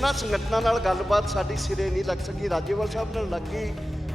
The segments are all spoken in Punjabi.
ਉਹਨਾਂ ਸੰਗਠਨਾਂ ਨਾਲ ਗੱਲਬਾਤ ਸਾਡੀ ਸਿਰੇ ਨਹੀਂ ਲੱਗ ਸਕੀ। ਰਾਜੇਵਾਲ ਸਾਹਿਬ ਨਾਲ ਲੱਗੀ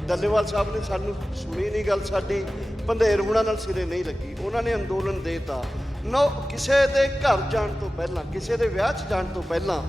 ਡੱਲੇਵਾਲ ਸਾਹਿਬ ਨੇ ਸਾਨੂੰ ਸੁਣੀ ਨਹੀਂ ਗੱਲ ਸਾਡੀ। ਪੰਧੇਰ ਹੁਣਾਂ ਨਾਲ ਸਿਰੇ ਨਹੀਂ ਲੱਗੀ। ਉਹਨਾਂ ਨੇ ਅੰਦੋਲਨ ਦੇਤਾ। ਨੋ, ਕਿਸੇ ਦੇ ਘਰ ਜਾਣ ਤੋਂ ਪਹਿਲਾਂ, ਕਿਸੇ ਦੇ ਵਿਆਹ 'ਚ ਜਾਣ ਤੋਂ ਪਹਿਲਾਂ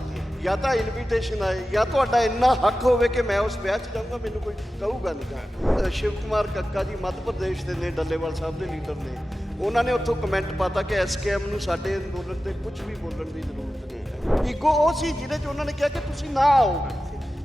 ਜਾਂ ਤਾਂ ਇਨਵੀਟੇਸ਼ਨ ਆਏ, ਜਾਂ ਤੁਹਾਡਾ ਇੰਨਾ ਹੱਕ ਹੋਵੇ ਕਿ ਮੈਂ ਉਸ ਵਿਆਹ 'ਚ ਜਾਊਂਗਾ, ਮੈਨੂੰ ਕੋਈ ਕਹੂਗਾ ਨਹੀਂ। ਸ਼ਿਵ ਕੁਮਾਰ ਕੱਕਾ ਜੀ ਮੱਧ ਪ੍ਰਦੇਸ਼ ਦੇ ਨੇ ਡੱਲੇਵਾਲ ਸਾਹਿਬ ਦੇ ਲੀਡਰ ਨੇ। ਉਹਨਾਂ ਨੇ ਉੱਥੋਂ ਕਮੈਂਟ ਪਾਤਾ ਕਿ ਐਸਕੇਐਮ ਨੂੰ ਸਾਡੇ ਅੰਦੋਲਨ ਤੇ ਕੁਝ ਵੀ ਬੋਲਣ ਦੀ ਜ਼ਰੂਰਤ ਨਹੀਂ। ਈਗੋ ਉਹ ਸੀ ਜਿਹਦੇ 'ਚ ਉਹਨਾਂ ਨੇ ਕਿਹਾ ਕਿ ਤੁਸੀਂ ਨਾ ਆਓ।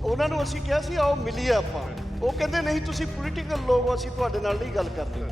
ਉਹਨਾਂ ਨੂੰ ਅਸੀਂ ਕਿਹਾ ਸੀ ਆਓ ਮਿਲੀਏ ਆਪਾਂ। ਉਹ ਕਹਿੰਦੇ ਨਹੀਂ ਤੁਸੀਂ ਪੋਲੀਟੀਕਲ ਲੋਕ ਹੋ ਅਸੀਂ ਤੁਹਾਡੇ ਨਾਲ ਨਹੀਂ ਗੱਲ ਕਰਨੀ।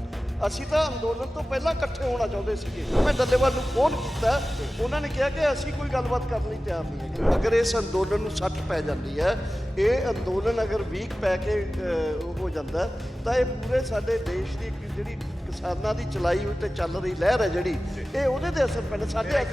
ਅਸੀਂ ਤਾਂ ਅੰਦੋਲਨ ਤੋਂ ਪਹਿਲਾਂ ਇਕੱਠੇ ਹੋਣਾ ਚਾਹੁੰਦੇ ਸੀਗੇ। ਮੈਂ ਡੱਲੇਵਾਲ ਨੂੰ ਫੋਨ ਕੀਤਾ ਉਹਨਾਂ ਨੇ ਕਿਹਾ ਕਿ ਅਸੀਂ ਕੋਈ ਗੱਲਬਾਤ ਕਰਨ ਲਈ ਤਿਆਰ ਨਹੀਂ ਹੈਗੇ। ਅਗਰ ਇਸ ਅੰਦੋਲਨ ਨੂੰ ਸੱਟ ਪੈ ਜਾਂਦੀ ਹੈ ਇਹ ਅੰਦੋਲਨ ਅਗਰ ਵੀਕ ਪੈ ਕੇ ਅਹ, ਹੋ ਜਾਂਦਾ ਤਾਂ ਇਹ ਪੂਰੇ ਸਾਡੇ ਦੇਸ਼ ਦੀ ਇੱਕ ਜਿਹੜੀ ਕਿਸਾਨਾਂ ਦੀ ਚਲਾਈ ਹੋਈ ਤੇ ਚੱਲ ਰਹੀ ਲਹਿਰ ਹੈ ਜਿਹੜੀ ਇਹ ਉਹਦੇ ਤੇ ਅਸਰ ਪੈਣਾ ਸਾਡੇ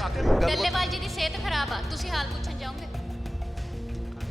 ਡੱਲੇਵਾਲ ਜੀ ਦੀ ਸਿਹਤ ਖਰਾਬ ਆ ਤੁਸੀਂ ਹਾਲ ਪੁੱਛਣ ਜਾਓਗੇ?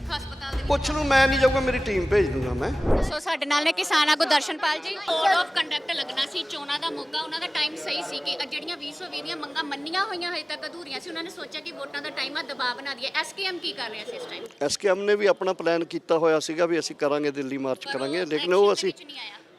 ਹਸਪਤਾਲ ਦੇ ਵਿੱਚ ਪੁੱਛ ਨੂੰ ਮੈਂ ਨਹੀਂ ਜਾਊਗਾ ਮੇਰੀ ਟੀਮ ਭੇਜ ਦੂੰਗਾ ਮੈਂ। ਸੋ ਸਾਡੇ ਨਾਲ ਨੇ ਕਿਸਾਨ ਆਗੂ ਦਰਸ਼ਨਪਾਲ ਜੀ। ਕੋਡ ਆਫ ਕੰਡਕਟ ਲੱਗਣਾ ਸੀ ਚੋਣਾਂ ਦਾ ਮੌਕਾ ਉਹਨਾਂ ਦਾ ਟਾਈਮ ਸਹੀ ਸੀ ਕਿ ਜਿਹੜੀਆਂ 2020 ਦੀਆਂ ਮੰਗਾਂ ਮੰਨੀਆਂ ਹੋਈਆਂ ਹਜੇ ਤੱਕ ਅਧੂਰੀਆਂ ਸੀ ਉਹਨਾਂ ਨੇ ਸੋਚਿਆ ਕਿ ਵੋਟਾਂ ਦਾ ਟਾਈਮ ਆ ਦਬਾਅ ਬਣਾ ਦਈਏ। ਐਸਕੇਐਮ ਕੀ ਕਰ ਰਿਹਾ ਸੀ ਇਸ ਟਾਈਮ ਐਸਕੇਐਮ ਨੇ ਵੀ ਆਪਣਾ ਪਲਾਨ ਕੀਤਾ ਹੋਇਆ ਸੀਗਾ ਵੀ ਅਸੀਂ ਕਰਾਂਗੇ ਦਿੱਲੀ ਮਾਰਚ ਕਰਾਂਗੇ ਲੇਕਿਨ ਉਹ ਅਸੀਂ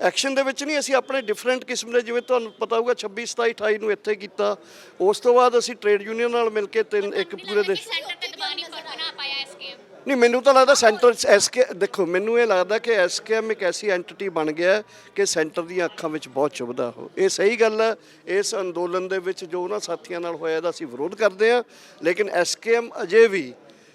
ਐਕਸ਼ਨ ਦੇ ਵਿੱਚ ਨਹੀਂ ਅਸੀਂ ਆਪਣੇ ਡਿਫਰੈਂਟ ਕਿਸਮ ਦੇ ਜਿਵੇਂ ਤੁਹਾਨੂੰ ਪਤਾ ਹੋਊਗਾ 26 27 28 ਨੂੰ ਇੱਥੇ ਕੀਤਾ। ਉਸ ਤੋਂ ਬਾਅਦ ਅਸੀਂ ਟ੍ਰੇਡ ਯੂਨੀਅਨ ਨਾਲ ਮਿਲ ਕੇ ਤਿੰਨ ਇੱਕ ਪੂਰੇ ਦੇਸ਼ ਸੈਂਟਰ ਤੇ ਦਬਾਅ ਨਹੀਂ ਬਣਾ ਪਾਇਆ ਐਸਕੇਐਮ ਨਹੀਂ ਮੈਨੂੰ ਤਾਂ ਲੱਗਦਾ ਸੈਂਟਰ ਐਸਕੇ ਦੇਖੋ ਮੈਨੂੰ ਇਹ ਲੱਗਦਾ ਕਿ ਐਸਕੇਐਮ ਇੱਕ ਐਸੀ ਐਂਟੀਟੀ ਬਣ ਗਿਆ ਹੈ ਕਿ ਸੈਂਟਰ ਦੀਆਂ ਅੱਖਾਂ ਵਿੱਚ ਬਹੁਤ ਚੁਭਦਾ ਉਹ ਇਹ ਸਹੀ ਗੱਲ ਹੈ ਇਸ ਅੰਦੋਲਨ ਦੇ ਵਿੱਚ ਜੋ ਉਹਨਾਂ ਸਾਥੀਆਂ ਨਾਲ ਹੋਇਆ ਇਹਦਾ ਅਸੀਂ ਵਿਰੋਧ ਕਰਦੇ ਹਾਂ। ਲੇਕਿਨ ਐਸਕੇਐਮ ਅਜੇ ਵੀ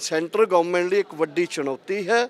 ਸੈਂਟਰ ਗਵਰਨਮੈਂਟ ਲਈ ਇੱਕ ਵੱਡੀ ਚੁਣੌਤੀ ਹੈ।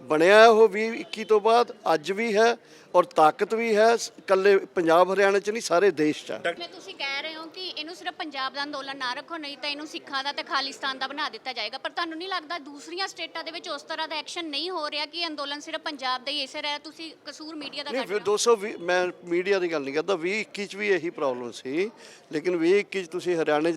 ਬਣਿਆ ਉਹ 2021 ਤੋਂ ਬਾਅਦ ਅੱਜ ਵੀ ਹੈ ਔਰ ਤਾਕਤ ਵੀ ਹੈ। ਇਕੱਲੇ ਪੰਜਾਬ ਹਰਿਆਣਾ 'ਚ ਨਹੀਂ ਸਾਰੇ ਦੇਸ਼ 'ਚ ਹੈ। ਮੈਂ ਤੁਸੀਂ ਕਹਿ ਰਹੇ ਹੋ ਕਿ ਇਹਨੂੰ ਸਿਰਫ ਪੰਜਾਬ ਦਾ ਅੰਦੋਲਨ ਨਾ ਰੱਖੋ ਨਹੀਂ ਤਾਂ ਇਹਨੂੰ ਸਿੱਖਾਂ ਦਾ ਤੇ ਖਾਲਿਸਤਾਨ ਦਾ ਬਣਾ ਦਿੱਤਾ ਜਾਏਗਾ। ਪਰ ਤੁਹਾਨੂੰ ਨਹੀਂ ਲੱਗਦਾ ਦੂਸਰੀਆਂ ਸਟੇਟਾਂ ਦੇ ਵਿੱਚ ਉਸ ਤਰ੍ਹਾਂ ਦਾ ਐਕਸ਼ਨ ਨਹੀਂ ਹੋ ਰਿਹਾ ਕਿ ਅੰਦੋਲਨ ਸਿਰਫ ਪੰਜਾਬ ਦਾ ਹੀ ਇਸੇ ਰਿਹਾ ਤੁਸੀਂ ਕਸੂਰ ਮੀਡੀਆ ਦਾ ਨਹੀਂ ਫਿਰ ਰਹੇ ਹੋ? 220 ਮੈਂ ਮੀਡੀਆ ਦੀ ਗੱਲ ਨਹੀਂ ਕਰਦਾ 2021 ਚ ਵੀ ਇਹੀ ਪ੍ਰੋਬਲਮ ਸੀ। ਲੇਕਿਨ 2021 ਚ ਤੁਸੀਂ ਹਰਿਆਣੇ 'ਚ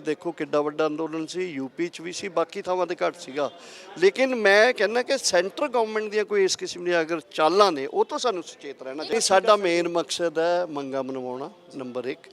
ਦੇਖੋ ਕਿੱਡਾ ਵੱਡਾ ਅੰਦੋਲਨ ਸੀ ਯੂਪੀ 'ਚ ਵੀ ਸੀ ਬਾਕੀ ਥਾਵਾਂ ਤੇ ਘੱਟ ਸੀਗਾ। ਲੇਕਿਨ ਮੈਂ ਕਹਿੰਦਾ ਕਿ ਸੈਂਟਰ ਗਵਰਨਮੈਂਟ ਦੀਆਂ ਕੋਈ ਇਸ ਕਿਸਮ ਦੀਆਂ ਅਗਰ ਚਾਲਾਂ ਨੇ ਉਹ ਤੋਂ ਸਾਨੂੰ ਸੁਚੇਤ ਰਹਿਣਾ ਚਾਹੀਦਾ। ਸਾਡਾ ਮੇਨ ਮਕਸਦ ਹੈ ਮੰਗਾ ਮਨਵਾਉਣਾ ਨੰਬਰ 1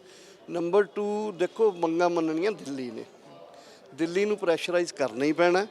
ਨੰਬਰ 2 ਦੇਖੋ ਮੰਗਾ ਮੰਨਣੀਆਂ ਦਿੱਲੀ ਨੇ। ਦਿੱਲੀ ਨੂੰ ਪ੍ਰੈਸ਼ਰਾਈਜ਼ ਕਰਨਾ ਹੀ ਪੈਣਾ।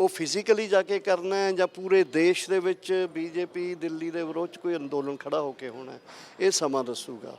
ਉਹ ਫਿਜ਼ੀਕਲੀ ਜਾ ਕੇ ਕਰਨਾ ਹੈ ਜਾਂ ਪੂਰੇ ਦੇਸ਼ ਦੇ ਵਿੱਚ ਬੀਜੇਪੀ ਦਿੱਲੀ ਦੇ ਵਿਰੋਧ 'ਚ ਕੋਈ ਅੰਦੋਲਨ ਖੜਾ ਹੋ ਕੇ ਹੋਣਾ ਇਹ ਸਮਾਂ ਦੱਸੂਗਾ।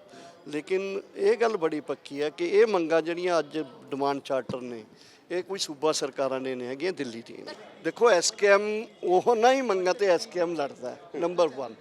ਲੇਕਿਨ ਇਹ ਗੱਲ ਬੜੀ ਪੱਕੀ ਹੈ ਕਿ ਇਹ ਮੰਗਾਂ ਜਿਹੜੀਆਂ ਅੱਜ ਡਿਮਾਂਡ ਚਾਰਟਰ ਨੇ, ਇਹ ਕੋਈ ਸੂਬਾ ਸਰਕਾਰਾਂ ਨੇ ਨਹੀਂ ਹੈਗੀਆਂ, ਦਿੱਲੀ ਦੀਆਂ ਨੇ। ਦੇਖੋ ਐਸਕੇਐਮ ਉਹ ਨਾ ਹੀ ਮੰਗਾਂ ਤੇ ਐਸਕੇਐਮ ਲੜਦਾ ਨੰਬਰ 1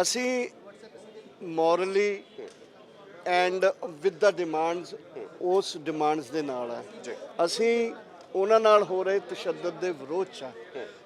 ਅਸੀਂ morally and with the demands ਉਸ ਡਿਮਾਂਡਸ ਦੇ ਨਾਲ ਹੈ। ਅਸੀਂ ਉਹਨਾਂ ਨਾਲ ਹੋ ਰਹੇ ਤਸ਼ੱਦਦ ਦੇ ਵਿਰੋਧ ਚ ਹਾਂ।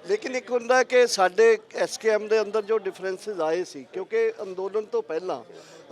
ਲੇਕਿਨ ਇੱਕ ਹੁੰਦਾ ਕਿ ਸਾਡੇ ਐਸਕੇਐਮ ਦੇ ਅੰਦਰ ਜੋ ਡਿਫਰੈਂਸਸ ਆਏ ਸੀ ਕਿਉਂਕਿ ਅੰਦੋਲਨ ਤੋਂ ਪਹਿਲਾਂ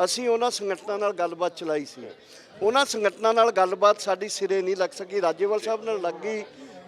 ਅਸੀਂ ਉਹਨਾਂ ਸੰਗਠਨਾਂ ਨਾਲ ਗੱਲਬਾਤ ਚਲਾਈ ਸੀ। ਉਹਨਾਂ ਸੰਗਠਨਾਂ ਨਾਲ ਗੱਲਬਾਤ ਸਾਡੀ ਸਿਰੇ ਨਹੀਂ ਲੱਗ ਸਕੀ। ਰਾਜੇਵਾਲ ਸਾਹਿਬ ਨਾਲ ਲੱਗੀ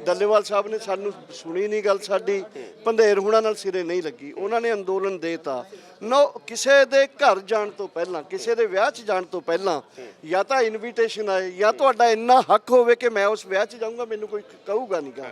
ਡੱਲੇਵਾਲ ਸਾਹਿਬ ਨੇ ਸਾਨੂੰ ਸੁਣੀ ਨਹੀਂ ਗੱਲ ਸਾਡੀ, ਪੰਧੇਰ ਹੁਣਾਂ ਨਾਲ ਸਿਰੇ ਨਹੀਂ ਲੱਗੀ। ਉਹਨਾਂ ਨੇ ਅੰਦੋਲਨ ਦੇਤਾ। ਨੋ ਕਿਸੇ ਦੇ ਘਰ ਜਾਣ ਤੋਂ ਪਹਿਲਾਂ, ਕਿਸੇ ਦੇ ਵਿਆਹ 'ਚ ਜਾਣ ਤੋਂ ਪਹਿਲਾਂ ਜਾਂ ਤਾਂ ਇਨਵੀਟੇਸ਼ਨ ਆਏ, ਜਾਂ ਤੁਹਾਡਾ ਇੰਨਾ ਹੱਕ ਹੋਵੇ ਕਿ ਮੈਂ ਉਸ ਵਿਆਹ 'ਚ ਜਾਊਂਗਾ, ਮੈਨੂੰ ਕੋਈ ਕਹੂਗਾ ਨਹੀਂਗਾ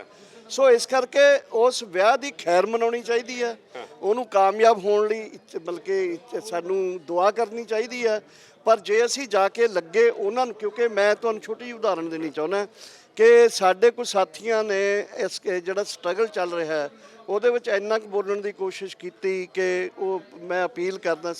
ਸੋ ਇਸ ਕਰਕੇ ਉਸ ਵਿਆਹ ਦੀ ਖੈਰ ਮਨਾਉਣੀ ਚਾਹੀਦੀ ਹੈ। ਉਹਨੂੰ ਕਾਮਯਾਬ ਹੋਣ ਲਈ ਇੱਛ- ਬਲਕਿ ਸਾਨੂੰ ਦੁਆ ਕਰਨੀ ਚਾਹੀਦੀ ਹੈ। ਪਰ ਜੇ ਅਸੀਂ ਜਾ ਕੇ ਲੱਗੇ ਉਹਨਾਂ ਨੂੰ, ਕਿਉਂਕਿ ਮੈਂ ਤੁਹਾਨੂੰ ਛੋਟੀ ਜਿਹੀ ਉਦਾਹਰਣ ਦੇਣੀ ਚਾਹੁੰਦਾ ਕਿ ਸਾਡੇ ਕੁਝ ਸਾਥੀਆਂ ਨੇ ਇਸ ਜਿਹੜਾ ਸਟਰਗਲ ਚੱਲ ਰਿਹਾ ਹੈ ਉਹਦੇ ਵਿੱਚ ਇੰਨਾ ਕੁ ਬੋਲਣ ਦੀ ਕੋਸ਼ਿਸ਼ ਕੀਤੀ ਕਿ ਉਹ ਮੈਂ ਅਪੀਲ ਕਰਦਾ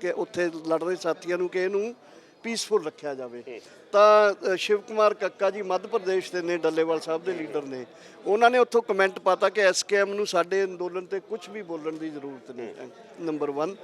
ਕਿ ਉੱਥੇ ਲੜ ਰਹੇ ਸਾਥੀਆਂ ਨੂੰ ਕਿ ਇਹਨੂੰ ਪੀਸਫੁਲ ਰੱਖਿਆ ਜਾਵੇ। ਤਾਂ ਸ਼ਿਵ ਕੁਮਾਰ ਕੱਕਾ ਜੀ ਮੱਧ ਪ੍ਰਦੇਸ਼ ਦੇ ਨੇ ਡੱਲੇਵਾਲ ਸਾਹਿਬ ਦੇ ਲੀਡਰ ਨੇ। ਉਹਨਾਂ ਨੇ ਉੱਥੋਂ ਕਮੈਂਟ ਪਾਤਾ ਕਿ ਐਸਕੇਐਮ ਨੂੰ ਸਾਡੇ ਅੰਦੋਲਨ ਤੇ ਕੁਝ ਵੀ ਬੋਲਣ ਦੀ ਜ਼ਰੂਰਤ ਨਹੀਂ ਨੰਬਰ 1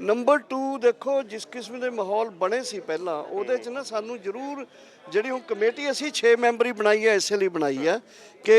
ਨੰਬਰ 2 ਦੇਖੋ ਜਿਸ ਕਿਸਮ ਦੇ ਮਾਹੌਲ ਬਣੇ ਸੀ ਪਹਿਲਾਂ ਉਹਦੇ 'ਚ ਨਾ ਸਾਨੂੰ ਜ਼ਰੂਰ ਜਿਹੜੀ ਉਹ ਕਮੇਟੀ ਅਸੀਂ 6 ਮੈਂਬਰੀ ਬਣਾਈ ਹੈ ਇਸੇ ਲਈ ਬਣਾਈ ਹੈ ਕਿ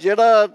ਜਿਹੜਾ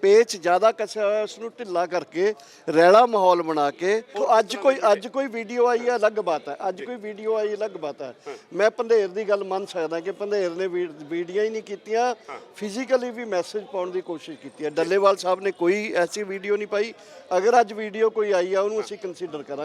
ਪੇਚ ਜ਼ਿਆਦਾ ਕੱਸਿਆ ਹੋਇਆ ਉਸ ਨੂੰ ਢਿੱਲਾ ਕਰਕੇ ਰੈਲਾ ਮਾਹੌਲ ਬਣਾ ਕੇ ਅੱਜ ਕੋਈ ਅੱਜ ਕੋਈ ਵੀਡੀਓ ਆਈ ਹੈ ਅਲੱਗ ਬਾਤ ਹੈ। ਅੱਜ ਕੋਈ ਵੀਡੀਓ ਆਈ ਅਲੱਗ ਬਾਤ ਹੈ। ਮੈਂ ਪੰਧੇਰ ਦੀ ਗੱਲ ਮੰਨ ਸਕਦਾ ਕਿ ਪੰਧੇਰ ਨੇ ਵੀਡੀਓ ਹੀ ਨਹੀਂ ਕੀਤੀਆਂ। ਫਿਜ਼ੀਕਲੀ ਵੀ ਮੈਸੇਜ ਪਾਉਣ ਦੀ ਕੋਸ਼ਿਸ਼ ਕੀਤੀ ਹੈ। ਡੱਲੇਵਾਲ ਸਾਹਿਬ ਨੇ ਕੋਈ ਐਸੀ ਵੀਡੀਓ ਨਹੀਂ ਪਾਈ। ਅਗਰ ਅੱਜ ਵੀਡੀਓ ਕੋਈ ਆਈ ਆ ਉਹਨੂੰ ਅਸੀਂ ਕੰਸੀਡਰ ਕਰਾਂਗੇ।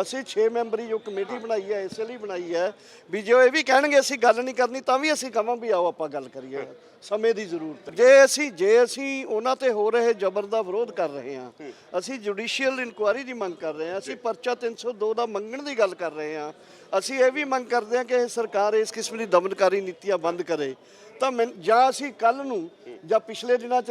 ਅਸੀਂ 6 ਮੈਂਬਰੀ ਜੋ ਕਮੇਟੀ ਬਣਾਈ ਹੈ ਇਸੇ ਲਈ ਬਣਾਈ ਹੈ ਵੀ ਜੋ ਇਹ ਵੀ ਕਹਿਣਗੇ ਅਸੀਂ ਗੱਲ ਨਹੀਂ ਕਰਨੀ ਤਾਂ ਵੀ ਅਸੀਂ ਕਹਾਂ ਵੀ ਆਓ ਆਪਾਂ ਗੱਲ ਕਰੀਏ। ਸਮੇਂ ਦੀ ਜ਼ਰੂਰਤ। ਜੇ ਅਸੀਂ ਜੇ ਅਸੀਂ ਉਹਨਾਂ ਤੇ ਹੋ ਰਹੇ ਜ਼ਬਰ ਦਾ ਵਿਰੋਧ ਕਰ ਰਹੇ ਹਾਂ ਅਸੀਂ ਜੁਡੀਸ਼ੀਅਲ ਇਨਕੁਆਇਰੀ ਦੀ ਮੰਗ ਕਰ ਰਹੇ ਹਾਂ ਅਸੀਂ ਪਰਚਾ 302 ਦਾ ਮੰਗਣ ਦੀ ਗੱਲ ਕਰ ਰਹੇ ਹਾਂ ਅਸੀਂ ਇਹ ਵੀ ਮੰਗ ਕਰਦੇ ਹਾਂ ਕਿ ਸਰਕਾਰ ਇਸ ਕਿਸਮ ਦੀ ਦਮਨਕਾਰੀ ਨੀਤੀਆਂ ਬੰਦ ਕਰੇ। ਤਾਂ ਮੈਂ ਜਾਂ ਅਸੀਂ ਕੱਲ ਨੂੰ ਜਾਂ ਪਿਛਲੇ ਦਿਨਾਂ 'ਚ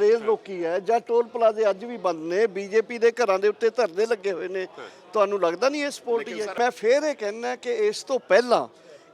ਰੇਲ ਰੋਕੀ ਹੈ ਜਾਂ ਟੋਲ ਪਲਾਜ਼ੇ ਅੱਜ ਵੀ ਬੰਦ ਨੇ ਬੀਜੇਪੀ ਦੇ ਘਰਾਂ ਦੇ ਉੱਤੇ ਧਰਨੇ ਲੱਗੇ ਹੋਏ ਨੇ। ਤੁਹਾਨੂੰ ਲੱਗਦਾ ਨਹੀਂ ਇਹ ਸਪੋਰਟ ਹੀ? ਹੈ ਮੈਂ ਫੇਰ ਇਹ ਕਹਿਣਾ ਕਿ ਇਸ ਤੋਂ ਪਹਿਲਾਂ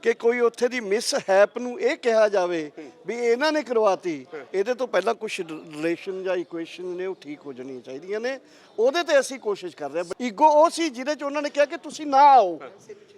ਕਿ ਕੋਈ ਉੱਥੇ ਦੀ ਮਿਸ ਹੈਪ ਨੂੰ ਇਹ ਕਿਹਾ ਜਾਵੇ ਵੀ ਇਹਨਾਂ ਨੇ ਕਰਵਾਤੀ ਇਹਦੇ ਤੋਂ ਪਹਿਲਾਂ ਕੁਝ ਰਿਲੇਸ਼ਨ ਜਾਂ ਇਕੁਏਸ਼ਨ ਨੇ ਉਹ ਠੀਕ ਹੋ ਜਾਣੀਆਂ ਚਾਹੀਦੀਆਂ ਨੇ। ਉਹਦੇ ਤੇ ਅਸੀਂ ਕੋਸ਼ਿਸ਼ ਕਰ ਰਹੇ ਹਾਂ। ਈਗੋ ਉਹ ਸੀ ਜਿਹਦੇ ਚ ਉਹਨਾਂ ਨੇ ਕਿਹਾ ਕਿ ਤੁਸੀਂ ਨਾ ਆਓ।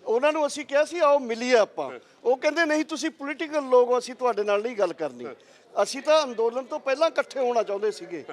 ਉਹਨਾਂ ਨੂੰ ਅਸੀਂ ਕਿਹਾ ਸੀ ਆਓ ਮਿਲੀਏ ਆਪਾਂ। ਉਹ ਕਹਿੰਦੇ ਨਹੀਂ ਤੁਸੀਂ ਪੋਲੀਟੀਕਲ ਲੋਕ ਹੋ ਅਸੀਂ ਤੁਹਾਡੇ ਨਾਲ ਨਹੀਂ ਗੱਲ ਕਰਨੀ। ਅਸੀਂ ਤਾਂ ਅੰਦੋਲਨ ਤੋਂ ਪਹਿਲਾਂ ਇਕੱਠੇ ਹੋਣਾ ਚਾਹੁੰਦੇ ਸੀਗੇ।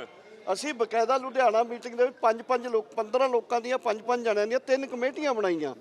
ਅਸੀਂ ਬਕਾਇਦਾ ਲੁਧਿਆਣਾ ਮੀਟਿੰਗ ਦੇ ਵਿੱਚ ਪੰਜ ਪੰਜ ਲੋਕ 15 ਲੋਕਾਂ ਦੀਆਂ ਪੰਜ ਪੰਜ ਜਣਿਆਂ ਦੀਆਂ ਤਿੰਨ ਕਮੇਟੀਆਂ ਬਣਾਈਆਂ।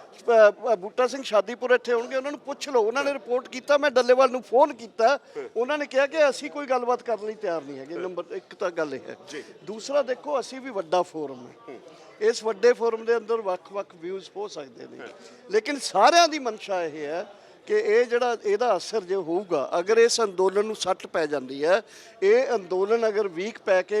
ਅ, ਬੂਟਾ ਸਿੰਘ ਸ਼ਾਦੀਪੁਰ ਇੱਥੇ ਹੋਣਗੇ ਉਹਨਾਂ ਨੂੰ ਪੁੱਛ ਲਓ। ਉਹਨਾਂ ਨੇ ਰਿਪੋਰਟ ਕੀਤਾ ਮੈਂ ਡੱਲੇਵਾਲ ਨੂੰ ਫੋਨ ਕੀਤਾ। ਉਹਨਾਂ ਨੇ ਕਿਹਾ ਕਿ ਅਸੀਂ ਕੋਈ ਗੱਲਬਾਤ ਕਰਨ ਲਈ ਤਿਆਰ ਨਹੀਂ ਹੈਗੇ। ਨੰਬਰ ਇੱਕ ਤਾਂ ਗੱਲ ਇਹ ਹੈ। ਦੂਸਰਾ ਦੇਖੋ ਅਸੀਂ ਵੀ ਵੱਡਾ ਫੋਰਮ ਹੈ। ਇਸ ਵੱਡੇ ਫੋਰਮ ਦੇ ਅੰਦਰ ਵੱਖ-ਵੱਖ ਵਿਊਜ਼ ਹੋ ਸਕਦੇ ਨੇ। ਲੇਕਿਨ ਸਾਰਿਆਂ ਦੀ ਮਨਸ਼ਾ ਇਹ ਹੈ ਕਿ ਇਹ ਜਿਹੜਾ ਇਹਦਾ ਅਸਰ ਜੇ ਹੋਊਗਾ ਅਗਰ ਇਸ ਅੰਦੋਲਨ ਨੂੰ ਸੱਟ ਪੈ ਜਾਂਦੀ ਹੈ ਇਹ ਅੰਦੋਲਨ ਅਗਰ ਵੀਕ ਪੈ ਕੇ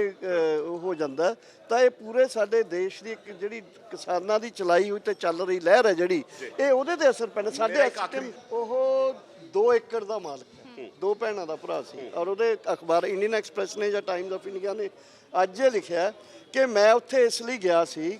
ਹੋ ਜਾਂਦਾ ਤਾਂ ਇਹ ਪੂਰੇ ਸਾਡੇ ਦੇਸ਼ ਦੀ ਇੱਕ ਜਿਹੜੀ ਕਿਸਾਨਾਂ ਦੀ ਚਲਾਈ ਹੋਈ ਤੇ ਚੱਲ ਰਹੀ ਲਹਿਰ ਹੈ ਜਿਹੜੀ ਇਹ ਉਹਦੇ ਤੇ ਅਸਰ ਪੈਣਾ। ਸਾਡੇ ਸਿਸਟਮ ਉਹ 2 ਏਕੜ ਦਾ ਮਾਲਕ ਹੈ। ਦੋ ਭੈਣਾਂ ਦਾ ਭਰਾ ਸੀ ਔਰ ਉਹਦੇ ਅਖਬਾਰ ਇੰਡੀਅਨ ਐਕਸਪ੍ਰੈਸ ਨੇ ਜਾਂ ਟਾਈਮਸ ਆਫ ਇੰਡੀਆ ਨੇ ਅੱਜ ਇਹ ਲਿਖਿਆ ਕਿ ਮੈਂ ਉੱਥੇ ਇਸ ਲਈ ਗਿਆ ਸੀ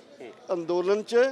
ਅੰਦੋਲਨ 'ਚ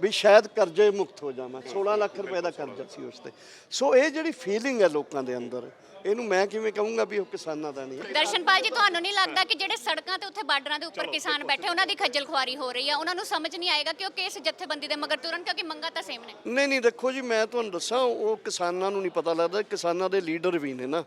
ਵੀ ਸ਼ਾਇਦ ਕਰਜ਼ੇ ਮੁਕਤ ਹੋ ਜਾਵਾਂ 16 ਲੱਖ ਰੁਪਏ ਦਾ ਕਰਜ਼ਾ ਸੀ ਉਸ ਤੇ। ਸੋ ਇਹ ਜਿਹੜੀ ਫੀਲਿੰਗ ਹੈ ਲੋਕਾਂ ਦੇ ਅੰਦਰ ਇਹਨੂੰ ਮੈਂ ਕਿਵੇਂ ਕਹੂੰਗਾ ਵੀ ਉਹ ਕਿਸਾਨਾਂ ਦਾ ਨਹੀਂ? ਹੈ ਦਰਸ਼ਨਪਾਲ ਜੀ ਤੁਹਾਨੂੰ ਨਹੀਂ ਲੱਗਦਾ ਕਿ ਜਿਹੜੇ ਸੜਕਾਂ ਤੇ ਉੱਥੇ ਬਾਰਡਰਾਂ ਦੇ ਉੱਪਰ ਕਿਸਾਨ ਬੈਠੇ ਉਹਨਾਂ ਦੀ ਖੱਜਲ ਖੁਆਰੀ ਹੋ ਰਹੀ ਆ ਉਹਨਾਂ ਨੂੰ ਸਮਝ ਨਹੀਂ ਆਏਗਾ ਕਿ ਉਹ ਕਿਸ ਜਥੇਬੰਦੀ ਦੇ ਮਗਰ ਤੁਰਨ ਕਿਉਂਕਿ ਮੰਗਾ ਤਾਂ ਸੇਮ ਨੇ। ਨਹੀਂ ਨਹੀਂ ਦੇਖੋ ਜੀ ਮੈਂ ਤੁਹਾਨੂੰ ਦੱਸਾਂ ਉਹ ਕਿਸਾਨਾਂ ਨੂੰ ਨਹੀਂ ਪਤਾ ਲੱਗਦਾ ਕਿਸਾਨਾਂ ਦੇ ਲੀਡਰ ਵੀ ਨੇ ਨਾ।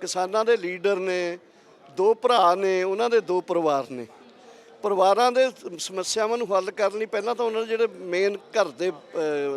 ਕਿਸਾਨਾਂ ਦੇ ਲੀਡਰ ਨੇ ਦੋ ਭਰਾ ਨੇ ਉਹਨਾਂ ਦੇ ਦੋ ਪਰਿਵਾਰ ਨੇ। ਪਰਿਵਾਰਾਂ ਦੇ ਸਮੱਸਿਆਵਾਂ ਨੂੰ ਹੱਲ ਕਰਨ ਲਈ ਪਹਿਲਾਂ ਤਾਂ ਉਹਨਾਂ ਦੇ ਜਿਹੜੇ ਮੇਨ ਘਰ ਦੇ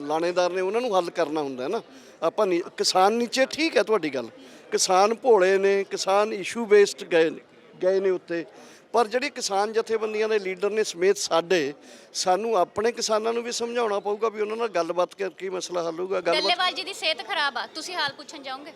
ਲਾਣੇਦਾਰ ਨੇ ਉਹਨਾਂ ਨੂੰ ਹੱਲ ਕਰਨਾ ਹੁੰਦਾ ਹੈ ਨਾ। ਆਪਾਂ ਨਹੀਂ ਕਿਸਾਨ ਨੀਚੇ ਠੀਕ ਹੈ ਤੁਹਾਡੀ ਗੱਲ। ਕਿਸਾਨ ਭੋਲੇ ਨੇ ਕਿਸਾਨ ਇਸ਼ੂ ਬੇਸਡ ਗਏ ਨੇ- ਗਏ ਨੇ ਉੱਤੇ। ਪਰ ਜਿਹੜੀ ਕਿਸਾਨ ਜਥੇਬੰਦੀਆਂ ਦੇ ਲੀਡਰ ਨੇ ਸਮੇਤ ਸਾਡੇ ਸਾਨੂੰ ਆਪਣੇ ਕਿਸਾਨਾਂ ਨੂੰ ਵੀ ਸਮਝਾਉਣਾ ਪਊਗਾ ਵੀ ਉਹਨਾਂ ਨਾਲ ਗੱਲਬਾਤ ਕਰਕੇ ਕੀ ਮਸਲਾ ਹੱਲ ਹੋਊਗਾ ਗੱਲਬਾਤ ਡੱਲੇਵਾਲ ਜੀ ਦੀ ਸਿਹਤ ਖਰਾਬ ਆ ਤੁਸੀਂ ਹਾਲ ਪੁੱਛਣ ਜਾਓਗੇ?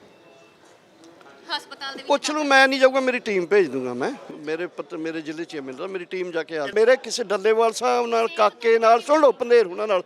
ਹਸਪਤਾਲ ਦੇ ਵਿੱਚ ਪੁੱਛ ਲੂ ਮੈਂ ਨਹੀਂ ਜਾਊਗਾ ਮੇਰੀ ਟੀਮ ਭੇਜ ਦੂੰਗਾ ਮੈਂ। ਮੇਰੇ ਪਤ ਮੇਰੇ ਜ਼ਿਲ੍ਹੇ 'ਚ ਮਿਲਦਾ ਮੇਰੀ ਟੀਮ ਜਾ ਕੇ ਆ। ਮੇਰੇ ਕਿਸੇ ਡੱਲੇਵਾਲ ਸਾਹਿਬ ਨਾਲ ਕਾਕੇ ਨਾਲ ਸੁਣ ਲਓ ਪੰਦੇਰ ਉਹਨਾਂ ਨਾਲ।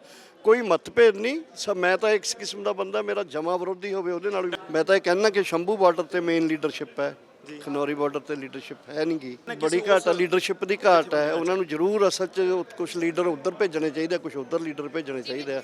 ਕੋਈ ਮਤਭੇਦ ਨਹੀਂ। ਸਭ ਮੈਂ ਤਾਂ ਇੱਕ ਕਿਸਮ ਦਾ ਬੰਦਾ ਮੇਰਾ ਜਮਾ ਵਿਰੋਧੀ ਹੋਵੇ ਉਹਦੇ ਨਾਲ ਵੀ। ਮੈਂ ਤਾਂ ਇਹ ਕਹਿੰਦਾ ਕਿ ਸ਼ੰਭੂ ਬਾਰਡਰ ਤੇ ਮੇਨ ਲੀਡਰਸ਼ਿਪ ਹੈ। ਖਨੌਰੀ ਬਾਰਡਰ ਤੇ ਲੀਡਰਸ਼ਿਪ ਹੈ ਨਹੀਂ ਗੀ। ਬੜੀ ਘਾਟ ਹੈ ਲੀਡਰਸ਼ਿਪ ਦੀ ਘਾਟ ਹੈ। ਉਹਨਾਂ ਨੂੰ ਜ਼ਰੂਰ ਅਸਲ 'ਚ ਕੁਝ ਲੀਡਰ ਉੱਧਰ ਭੇਜਣੇ ਚਾਹੀਦੇ ਕੁਝ ਉੱਧਰ ਲੀਡਰ ਭੇਜਣੇ ਚਾਹੀਦੇ ਆ।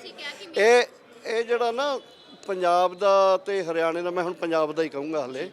ਇਹ ਇਹ ਜਿਹੜਾ ਨਾ ਪੰਜਾਬ ਦਾ ਤੇ ਹਰਿਆਣੇ ਦਾ ਮੈਂ ਹੁਣ ਪੰਜਾਬ ਦਾ ਹੀ ਕਹੂੰਗਾ ਹਲੇ।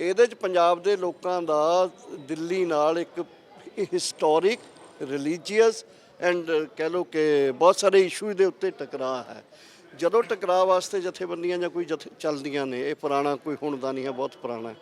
ਇਹਦੇ ਚ ਪੰਜਾਬ ਦੇ ਲੋਕਾਂ ਦਾ ਦਿੱਲੀ ਨਾਲ ਇੱਕ ਹਿਸਟੋਰਿਕ ਰਿਲੀਜੀਅਸ ਐਂਡ ਕਹਿ ਲਓ ਕਿ ਬਹੁਤ ਸਾਰੇ ਇਸ਼ੂ ਦੇ ਉੱਤੇ ਟਕਰਾਅ ਹੈ। ਜਦੋਂ ਟਕਰਾਅ ਵਾਸਤੇ ਜਥੇਬੰਦੀਆਂ ਜਾਂ ਕੋਈ ਜਥੇ ਚੱਲਦੀਆਂ ਨੇ ਇਹ ਪੁਰਾਣਾ ਕੋਈ ਹੁਣ ਦਾ ਨਹੀਂ ਹੈ ਬਹੁਤ ਪੁਰਾਣਾ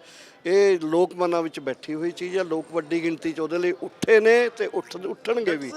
ਇਹ ਲੋਕ ਮਨਾਂ ਵਿੱਚ ਬੈਠੀ ਹੋਈ ਚੀਜ਼ ਹੈ ਲੋਕ ਵੱਡੀ ਗਿਣਤੀ 'ਚ ਉਹਦੇ ਲਈ ਉੱਠੇ ਨੇ ਤੇ ਉੱਠ ਉੱਠਣਗੇ ਵੀ।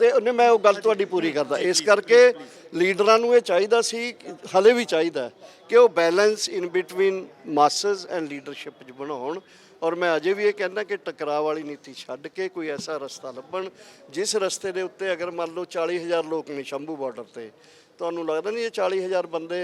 ਤੇ ਉਹਨੇ ਮੈਂ ਉਹ ਗੱਲ ਤੁਹਾਡੀ ਪੂਰੀ ਕਰਦਾ। ਇਸ ਕਰਕੇ ਲੀਡਰਾਂ ਨੂੰ ਇਹ ਚਾਹੀਦਾ ਸੀ ਹਲੇ ਵੀ ਚਾਹੀਦਾ ਕਿ ਉਹ balance in between masses and leadership 'ਚ ਬਣਾਉਣ। ਔਰ ਮੈਂ ਅਜੇ ਵੀ ਇਹ ਕਹਿੰਦਾ ਕਿ ਟਕਰਾਅ ਵਾਲੀ ਨੀਤੀ ਛੱਡ ਕੇ ਕੋਈ ਐਸਾ ਰਸਤਾ ਲੱਭਣ ਜਿਸ ਰਸਤੇ ਦੇ ਉੱਤੇ ਅਗਰ ਮੰਨ ਲਓ 40000 ਲੋਕ ਨੇ ਸ਼ੰਭੂ ਬਾਰਡਰ ਤੇ ਤੁਹਾਨੂੰ ਲੱਗਦਾ ਨਹੀਂ ਇਹ 40000 ਬੰਦੇ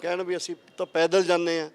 ਕਹਿਣ ਵੀ ਅਸੀਂ ਤਾਂ ਪੈਦਲ ਜਾਂਦੇ ਆ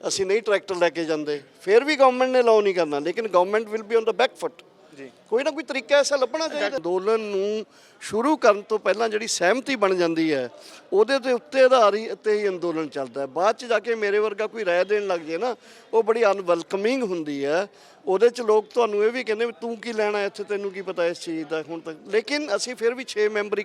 ਅਸੀਂ ਨਹੀਂ ਟਰੈਕਟਰ ਲੈ ਕੇ ਜਾਂਦੇ। ਫਿਰ ਵੀ ਗਵਰਨਮੈਂਟ ਨੇ ਲਾਅ ਨਹੀਂ ਕਰਨਾ। ਲੇਕਿਨ government will be on the back foot ਜੀ। ਕੋਈ ਨਾ ਕੋਈ ਤਰੀਕਾ ਐਸਾ ਲੱਭਣਾ ਚਾਹੀਦਾ। ਅੰਦੋਲਨ ਨੂੰ ਸ਼ੁਰੂ ਕਰਨ ਤੋਂ ਪਹਿਲਾਂ ਜਿਹੜੀ ਸਹਿਮਤੀ ਬਣ ਜਾਂਦੀ ਹੈ ਉਹਦੇ ਤੇ ਉੱਤੇ ਆਧਾਰਿਤ ਤੇ ਹੀ ਅੰਦੋਲਨ ਚੱਲਦਾ ਹੈ। ਬਾਅਦ ਚ ਜਾ ਕੇ ਮੇਰੇ ਵਰਗਾ ਕੋਈ ਰਾਏ ਦੇਣ ਲੱਗ ਜੇ ਨਾ ਉਹ ਬੜੀ ਅਨਵੈਲਕਮਿੰਗ ਹੁੰਦੀ ਹੈ। ਉਹਦੇ ਚ ਲੋਕ ਤੁਹਾਨੂੰ ਇਹ ਵੀ ਕਹਿੰਦੇ ਵੀ ਤੂੰ ਕੀ ਲੈਣਾ ਇੱਥੇ ਤੈਨੂੰ ਕੀ ਪਤਾ ਇਸ ਚੀਜ਼ ਦਾ ਹੁਣ ਤੱਕ। ਲੇਕਿਨ ਅਸੀਂ ਫਿਰ ਵੀ 6 ਮੈਂਬਰੀ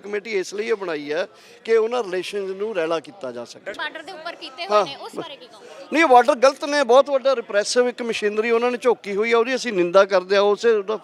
ਕਮੇਟੀ ਇਸ ਲਈ ਇਹ ਬਣਾਈ ਹੈ ਕਿ ਉਹਨਾਂ ਰਿਲੇਸ਼ਨਸ ਨੂੰ ਰੈਲਾ ਕੀਤਾ ਜਾ ਸਕੇ। ਬਾਰਡਰ ਦੇ ਉੱਪਰ ਕੀਤੇ ਹੋਏ ਨੇ ਉਸ ਬਾਰੇ ਕੀ ਕਹੋਗੇ? ਨਹੀਂ ਵਾਟਰ ਗਲਤ ਨੇ ਬਹੁਤ ਵੱਡਾ ਰਿਪਰੈਸਿਵ ਇੱਕ ਮਸ਼ੀਨਰੀ ਉਹਨਾਂ ਨੇ ਝੋਕੀ ਹੋਈ ਆ ਉਹਦੀ ਅਸੀਂ ਨਿੰਦਾ ਕਰਦੇ ਆ ਉਸੇ ਉਹਦਾ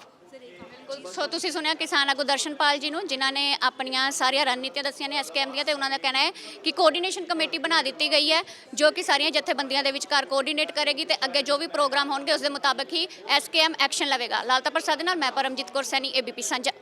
ਸੋ ਤੁਸੀਂ ਸੁਣਿਆ ਕਿਸਾਨ ਆਗੂ ਦਰਸ਼ਨਪਾਲ ਜੀ ਨੂੰ, ਜਿਨ੍ਹਾਂ ਨੇ ਆਪਣੀਆਂ ਸਾਰੀਆਂ ਰਣਨੀਤੀਆਂ ਦੱਸੀਆਂ ਨੇ ਐਸਕੇਐਮ ਦੀਆਂ, ਤੇ ਉਹਨਾਂ ਦਾ ਕਹਿਣਾ ਹੈ ਕਿ ਕੋਆਰਡੀਨੇਸ਼ਨ ਕਮੇਟੀ ਬਣਾ ਦਿੱਤੀ ਗਈ ਹੈ, ਜੋ ਕਿ ਸਾਰੀਆਂ ਜਥੇਬੰਦੀਆਂ ਦੇ ਵਿਚਕਾਰ ਕੋਆਰਡੀਨੇਟ ਕਰੇਗੀ ਤੇ ਅੱਗੇ ਜੋ ਵੀ ਪ੍ਰੋਗਰਾਮ ਹੋਣਗੇ, ਉਸ ਦੇ ਮੁਤਾਬਕ ਹੀ ਐਸਕੇਐਮ ਐਕਸ਼ਨ ਲਵੇਗਾ। ਲਾਲਤਾ ਪ੍ਰਸਾਦ ਨਾਲ ਮੈਂ ਪਰਮਜੀਤ ਕੌਰ ਸੈਣੀ ਏਬੀਪੀ ਸਾਂਝਾ।